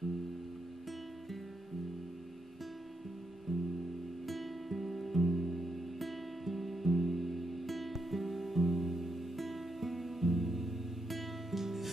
If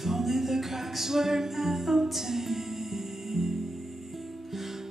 only the cracks were melting,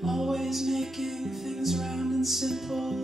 always making things round and simple.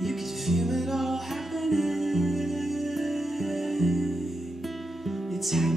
You could feel it all happening. It's happening.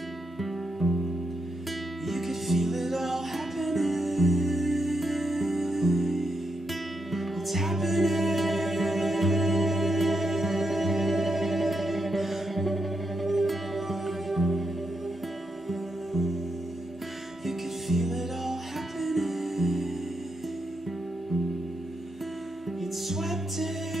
Swept in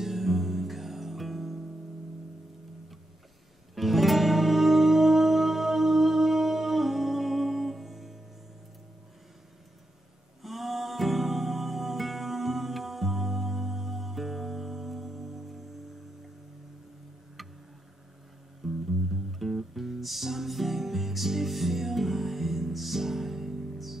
Something makes me feel my insides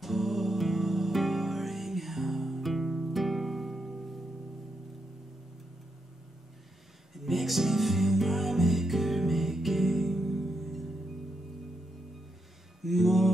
pouring out. It makes me feel my maker making more.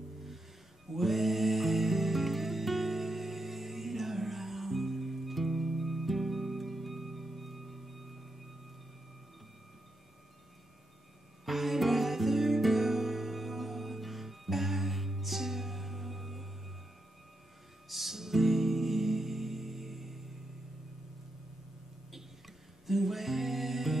and where